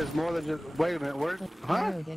There's more than just. Wait a minute, where? Huh? Dude,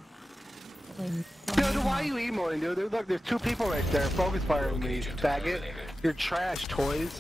why are you emoting, dude? Look, there's two people right there. Focus firing me, faggot. You're trash, toys.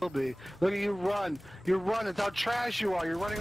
Will be. Look at you run. You run. It's how trash you are. You're running.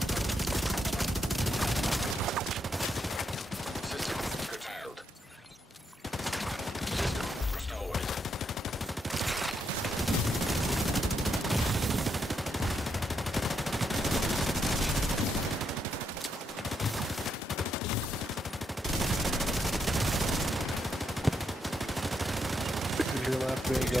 Your left, there you go.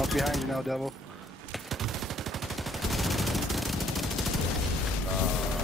Up behind you now, devil. Uh,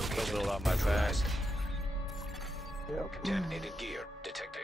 Location build out my back. Yep. Detonated gear detected.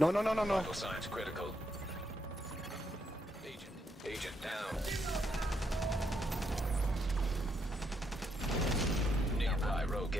No, no, no, no, no. Vital signs critical. Agent. Agent down.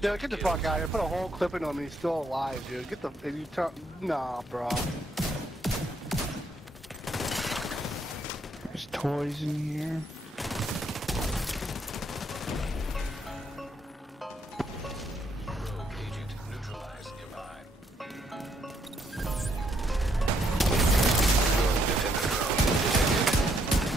Dude, get the fuck out of here. Put a whole clip in him and he's still alive, dude. Get the. If you turn. Nah, bro. There's toys in here.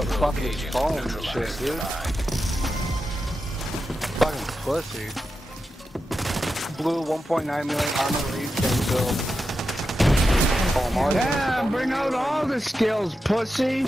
The fucking phone and shit, dude. Fucking pussy. Blue 1.9 million armor read can build. Oh, Yeah, bring out all the skills, pussy.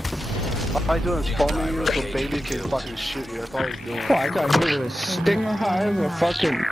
All I do is foaming you so baby can fucking shoot you. That's all he's doing. Oh, I got hit with a stinger hive, a fucking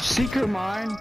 seeker mine.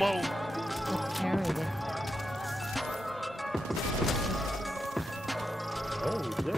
Terrible. Oh, shit.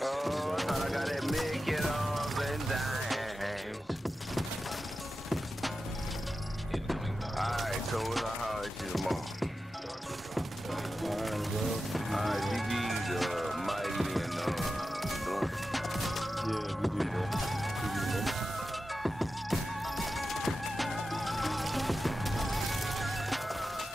Oh,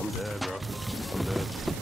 I'm dead, bro. I'm dead.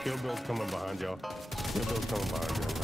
skill build's coming behind y'all. Skill build's coming behind y'all.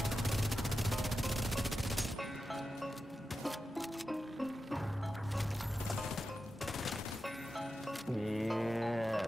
Yeah.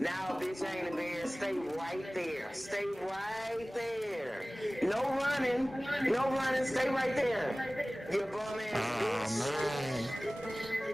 Now, bitch, I ain't a bear. Stay right there. Stay right there. No running. No running. Stay right there. You bum ass ah, bitch. You know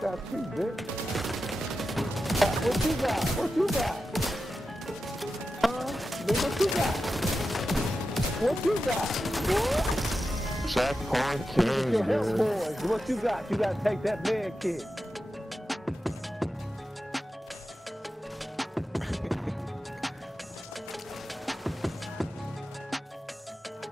got? Two, bitch. What you got? What you got? Huh? What you got? What you got? What? Checkpoint Your King. What you got? You gotta take that man kid.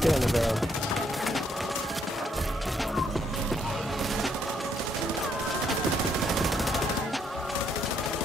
Get on the ground.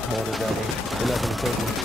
Mortar ready. 11 seconds.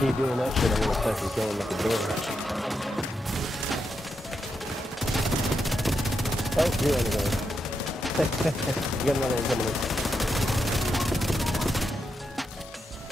Keep doing that shit, I'm gonna fucking kill him at the door. Oh, you're on the ground. you got another one coming in.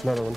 Another one.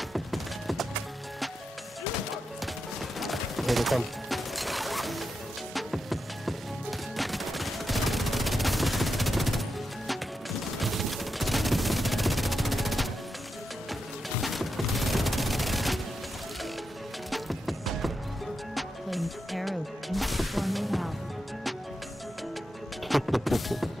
Gracias.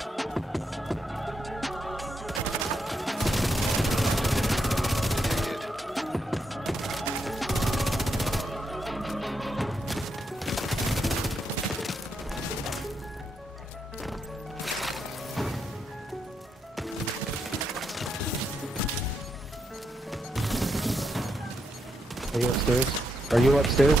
upstairs? Are you upstairs?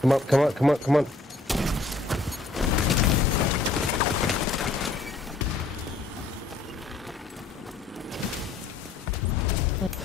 Come up, come up, come up, come.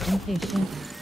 Impatient.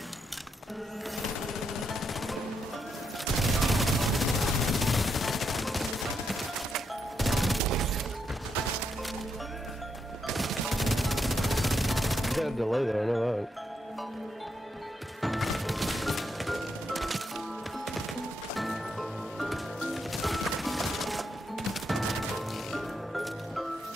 Got a delay there, I know that.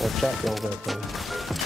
That's shotgun weapon. Play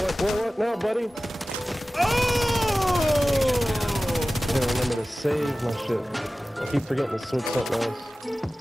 what, what, what, now, buddy? Oh! I remember to save my shit. I keep forgetting to switch something else.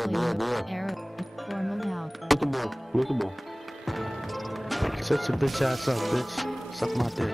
Boa, Play boa, mode. boa. Arrow. Informal out. Muito bom, muito bom. Shut your bitch ass up, bitch. Suck my dick.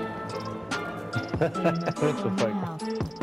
Play mode. What the Informal fuck? out.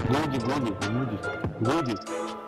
Good, good, good, good.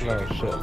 Initiating shit.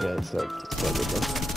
Yeah, it's like, it's like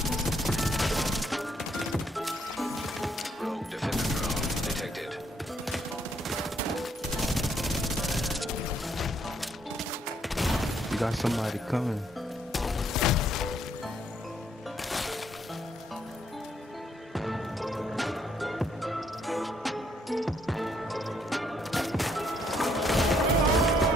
got somebody coming.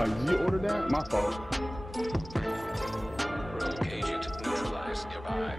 Oh, you ordered that? My fault. Rogue agent neutralized nearby.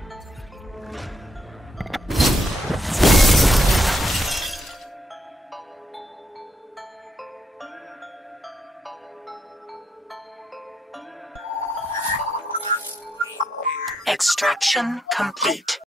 Extraction complete.